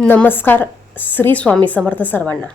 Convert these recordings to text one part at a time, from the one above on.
नमस्कार श्री स्वामी समर्थ सर्वांना.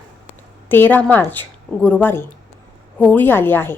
तेरा मार्च गुरुवारी होळी आली आहे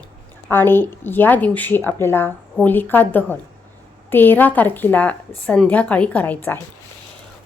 आणि या दिवशी आपल्याला होलिका दहन तेरा तारखेला संध्याकाळी करायचं आहे.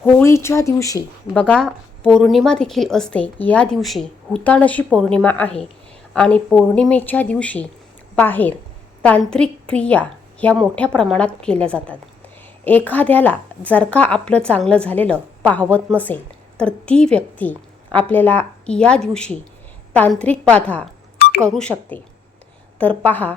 होळीच्या दिवशी बघा पौर्णिमा देखील असते. या दिवशी हुताणशी पौर्णिमा आहे आणि पौर्णिमेच्या दिवशी बाहेर तांत्रिक क्रिया ह्या मोठ्या प्रमाणात केल्या जातात. एखाद्याला जर का आपलं चांगलं झालेलं पाहवत नसेल तर ती व्यक्ती आपल्याला या दिवशी तांत्रिक बाधा करू शकते. तर पहा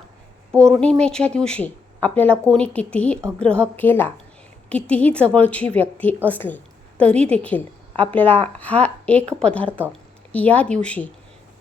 पौर्णिमेच्या दिवशी आपल्याला कोणी कितीही आग्रह केला कितीही जवळची व्यक्ती असली तरी देखील आपल्याला हा एक पदार्थ या दिवशी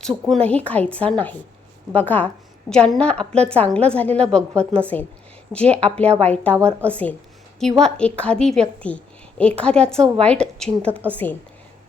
चुकूनही खायचा नाही. बघा ज्यांना आपलं चांगलं झालेलं बघवत नसेल जे आपल्या वाईटावर असेल किंवा एखादी व्यक्ती एखाद्याचं वाईट चिंतत असेल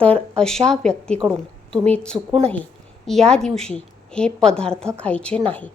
तर अशा व्यक्तीकडून तुम्ही चुकूनही या दिवशी हे पदार्थ खायचे नाही.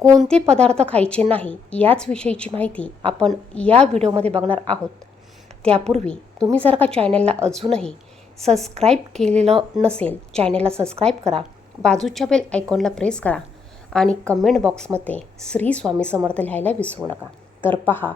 कोणते पदार्थ खायचे नाही याच विषयीची माहिती आपण या व्हिडिओमध्ये बघणार आहोत. त्यापूर्वी तुम्ही जर का चॅनलला अजूनही सबस्क्राईब केलेलं नसेल चॅनलला सबस्क्राईब करा बाजूच्या बेल आयकॉनला प्रेस करा आणि कमेंट बॉक्समध्ये श्री स्वामी समर्थ लिहायला विसरू नका. तर पहा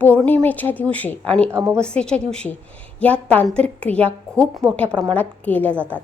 पौर्णिमेच्या दिवशी आणि अमावस्येच्या दिवशी या तांत्रिक क्रिया खूप मोठ्या प्रमाणात केल्या जातात.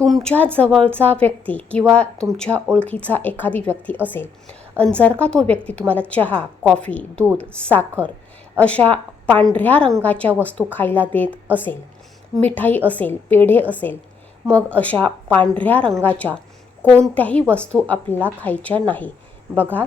तुमच्या जवळचा व्यक्ती किंवा तुमच्या ओळखीचा एखादी व्यक्ती असेल आणि जर का तो व्यक्ती तुम्हाला चहा कॉफी दूध साखर अशा पांढऱ्या रंगाच्या वस्तू खायला देत असेल मिठाई असेल पेढे असेल मग अशा पांढऱ्या रंगाच्या कोणत्याही वस्तू आपल्याला खायच्या नाही. बघा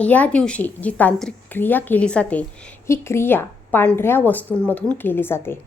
या दिवशी जी तांत्रिक क्रिया केली जाते ही क्रिया पांढऱ्या वस्तूंमधून केली जाते.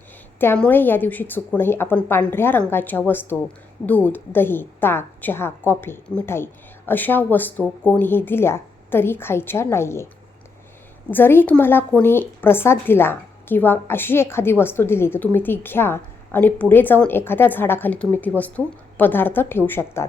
त्यामुळे या दिवशी चुकूनही आपण पांढऱ्या रंगाच्या वस्तू दूध दही ताक चहा कॉफी मिठाई अशा वस्तू कोणीही दिल्या तरी खायच्या नाही आहे जरी तुम्हाला कोणी प्रसाद दिला किंवा अशी एखादी वस्तू दिली तर तुम्ही ती घ्या आणि पुढे जाऊन एखाद्या झाडाखाली तुम्ही ती वस्तू पदार्थ ठेवू शकतात.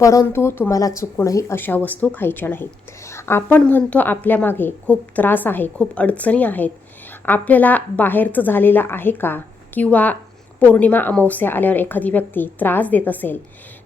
परंतु तुम्हाला चुकूनही अशा वस्तू खायच्या नाही आपण म्हणतो आपल्या मागे खूप त्रास आहे खूप अडचणी आहेत. आपल्याला बाहेरचं झालेलं आहे का? किंवा पौर्णिमा अमावस्या आल्यावर एखादी व्यक्ती त्रास देत असेल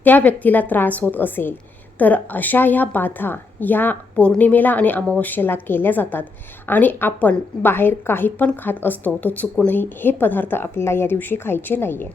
त्या व्यक्तीला त्रास होत असेल तर अशा ह्या बाधा या पौर्णिमेला आणि अमावस्येला केल्या जातात आणि आपण बाहेर काही पण खात असतो तो चुकूनही हे पदार्थ आपल्याला या दिवशी खायचे नाही आहे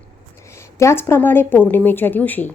त्याचप्रमाणे पौर्णिमेच्या दिवशी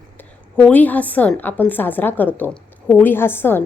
होळी हा सण आपण साजरा करतो. होळी हा सण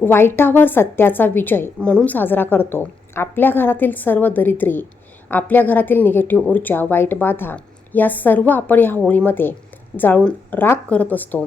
वाईटावर सत्याचा विजय म्हणून साजरा करतो. आपल्या घरातील सर्व दरिद्री आपल्या घरातील निगेटिव्ह ऊर्जा वाईट बाधा या सर्व आपण या होळीमध्ये जाळून राग करत असतो.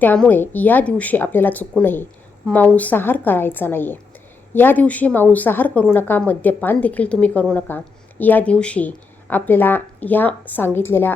त्यामुळे या दिवशी आपल्याला चुकूनही मांसाहार करायचा नाही आहे या दिवशी मांसाहार करू नका मद्यपान देखील तुम्ही करू नका. या दिवशी आपल्याला या सांगितलेल्या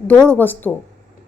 दोन वस्तू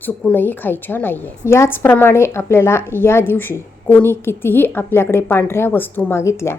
चुकूनही खायच्या नाही आहे याचप्रमाणे आपल्याला या दिवशी कोणी कितीही आपल्याकडे पांढऱ्या वस्तू मागितल्या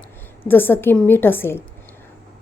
जसं की मीठ असेल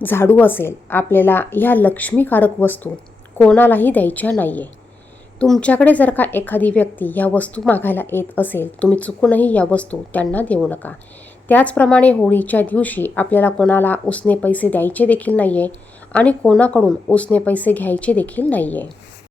झाडू असेल आपल्याला ह्या लक्ष्मीकारक वस्तू कोणालाही द्यायच्या नाही आहे तुमच्याकडे जर का एखादी व्यक्ती ह्या वस्तू मागायला येत असेल तुम्ही चुकूनही या वस्तू त्यांना देऊ नका. त्याचप्रमाणे होळीच्या दिवशी आपल्याला कोणाला उसने पैसे द्यायचे देखील नाही आहे आणि कोणाकडून उसने पैसे घ्यायचे देखील नाही आहे